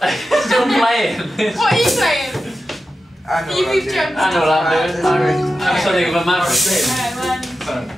Don't play it. What are you playing? I know You what I'm doing. I know what I'm doing. I'm, I'm something of a maverick.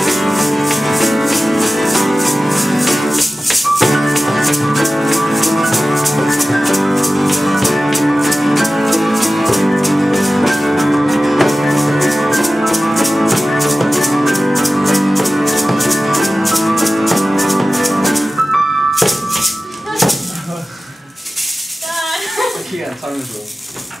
I can't, time is wrong.